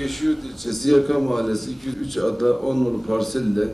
Yeşilyurt ilçesi Yaka Mahallesi 203 ada 10 numaralı parselle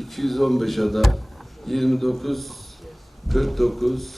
215 ada 29 49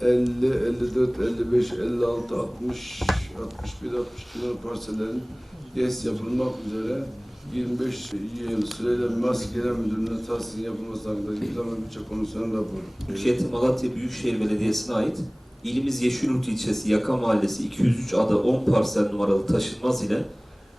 50 54 55 56 60 61 62 numaralı parsellerin GES yapılmak üzere 25 yıl süreyle MAS Genel Müdürlüğü'ne tahsisin yapılması hakkında Yükleme Bütçe Komisyonu raporu. Mülkiyeti Malatya Büyükşehir Belediyesi'ne ait ilimiz Yeşilyurt ilçesi Yaka Mahallesi 203 ada 10 parsel numaralı taşınmaz ile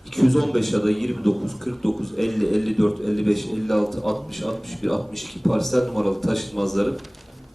215 ada 29, 49, 50, 54, 55, 56, 60, 61, 62 parsel numaralı taşınmazların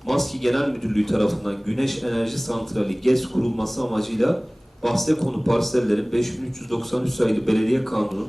Maski Genel Müdürlüğü tarafından Güneş Enerji Santrali GES kurulması amacıyla bahse konu parsellerin 5393 sayılı Belediye Kanunu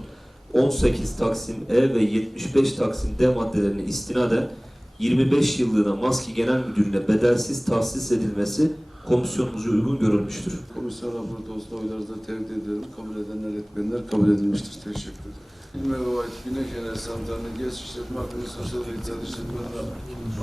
18 Taksim E ve 75 Taksim D maddelerine istinaden 25 yıllığına Maski Genel Müdürlüğü'ne bedelsiz tahsis edilmesi komisyonumuza uygun görülmüştür. Komisyon raporu olsun oylarınızı tevdi ederim. Kabul edenler etmeyenler kabul edilmiştir. Teşekkür ederim. Bilme ve ait Güneş Enerji Santrali'nin GES işletme hakkında sosyal ve iktisadi işletmeler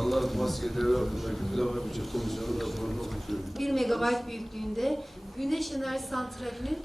Allah maske devre hakkındaki plan ve bütçe komisyonu raporunu okutuyorum. 1 megabayt büyüklüğünde Güneş Enerji Santrali'nin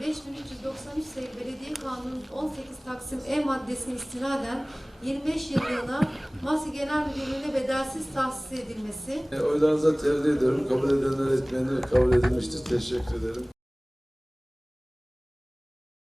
5393 sayılı Belediye Kanunu'nun 18 Taksim E maddesine istinaden 25 yıllığına Masi Genel Müdürlüğü'ne bedelsiz tahsis edilmesi E, oylarınıza tevdi ederim. Kabul edenler etmeyenler kabul edilmiştir. Teşekkür ederim.